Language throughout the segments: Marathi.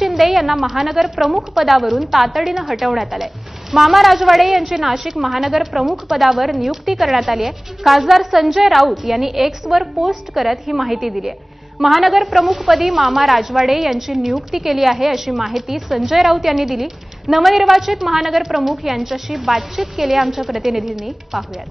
शिंदे यांना महानगर प्रमुख पदावरून तातडीनं हटवण्यात आलंय. मामा राजवाडे यांची नाशिक महानगर प्रमुख पदावर नियुक्ती करण्यात आली आहे. खासदार संजय राऊत यांनी एक्सवर पोस्ट करत ही माहिती दिली आहे. महानगर प्रमुखपदी मामा राजवाडे यांची नियुक्ती केली आहे अशी माहिती संजय राऊत यांनी दिली. नवनिर्वाचित महानगर प्रमुख यांच्याशी बातचीत केली आमच्या प्रतिनिधींनी. पाहूयात.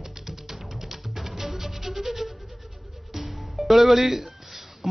वेळोवेळी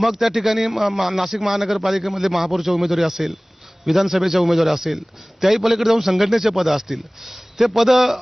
मग त्या ठिकाणी नाशिक महानगरपालिकेमध्ये महापौरच्या उमेदवारी असेल विधानसभेच्या उमेदवारी असेल त्याही पलीकडे जाऊन संघटनेचे पदं असतील. ते पदं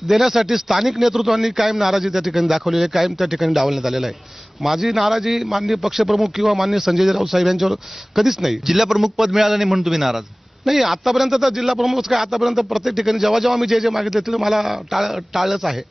देण्यासाठी स्थानिक नेतृत्वांनी कायम नाराजी त्या ठिकाणी दाखवलेली आहे कायम त्या ठिकाणी डावलण्यात आलेलं आहे. माझी नाराजी माननीय पक्षप्रमुख किंवा माननीय संजय राऊत साहेब यांच्यावर कधीच नाही. जिल्हा प्रमुख पद मिळालं नाही म्हणून तुम्ही नाराज. नाही आतापर्यंत तर जिल्हा प्रमुख काय आतापर्यंत प्रत्येक ठिकाणी जेव्हा जेव्हा मी जे जे मागितले ते मला टाळ टाळलंच आहे.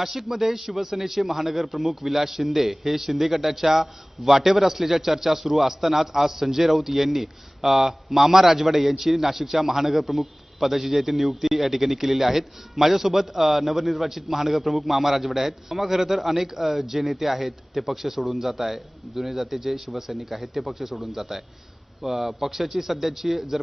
नाशिकमध्ये शिवसेनेचे महानगर प्रमुख विलास शिंदे हे शिंदे गटाच्या वाटेवर असल्याच्या चर्चा सुरू असतानाच आज संजय राऊत यांनी मामा राजवाडे यांची नाशिकच्या महानगर प्रमुख पदाची जी आहे ती नियुक्ती या ठिकाणी केलेली आहेत. माझ्यासोबत नवनिर्वाचित महानगर प्रमुख मामा राजवाडे आहेत. मामा खरं तर अनेक जे नेते आहेत ते पक्ष सोडून जात आहे. जुने जाते जे शिवसैनिक आहेत ते पक्ष सोडून जात आहे. पक्षाची सध्याची जर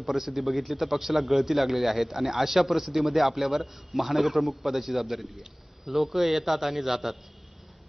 परिस्थिती बघितली तर पक्षाला गळती लागलेली आहेत आणि अशा परिस्थितीमध्ये आपल्यावर महानगर प्रमुख पदाची जबाबदारी दिली आहे लोक येतात आणि जातात.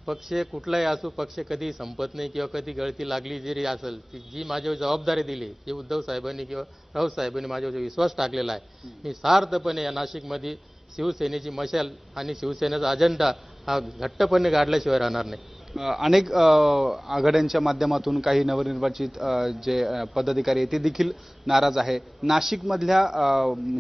पक्ष कुठलाही असो पक्ष कधी संपत नाही किंवा कधी गळती लागली जरी असेल ती जी माझ्यावर जबाबदारी दिली जी उद्धव साहेबांनी किंवा राऊत साहेबांनी माझ्यावर जो विश्वास टाकलेला आहे मी सार्थपणे या नाशिकमध्ये शिवसेनेची मशाल आणि शिवसेनेचा अजेंडा हा घट्टपणे गाडल्याशिवाय राहणार नाही. अनेक आघाड्यांच्या माध्यमातून काही नवनिर्वाचित जे पदाधिकारी आहेत ते देखील नाराज आहे. नाशिकमधल्या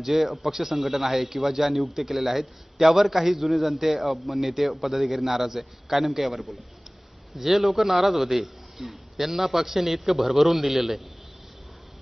जे पक्ष संघटन आहे किंवा ज्या नियुक्त्या केलेल्या आहेत त्यावर काही जुने जनते नेते पदाधिकारी नाराज आहे काय नेमकं यावर बोला? जे लोक नाराज होते त्यांना पक्षाने इतकं भरभरून दिलेलं आहे.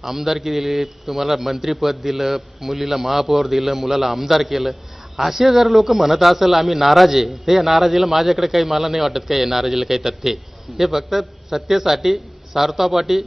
आमदारकी दिली तुम्हाला मंत्रीपद दिलं मुलीला महापौर दिलं मुलाला आमदार केलं. असे जर लोक म्हणत असेल आम्ही नाराज आहे ते नाराजीला माझ्याकडे काही मला नाही वाटत काही नाराजीला काही तथ्य. हे फक्त सत्तेसाठी स्वार्थापाठी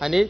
आणि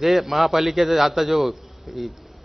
जे महापालिकेचा आता जो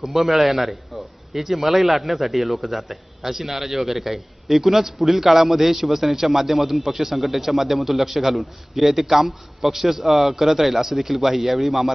कुंभमेळा येणार आहे याची मलाई लाटण्यासाठी हे लोक जात आहे अशी नाराजी वगैरे काही. एकूणच पुढील काळामध्ये शिवसेनेच्या माध्यमातून पक्ष संघटनेच्या माध्यमातून लक्ष घालून जे आहे ते काम पक्ष करत राहील असं देखील ग्वाही यावेळी मामा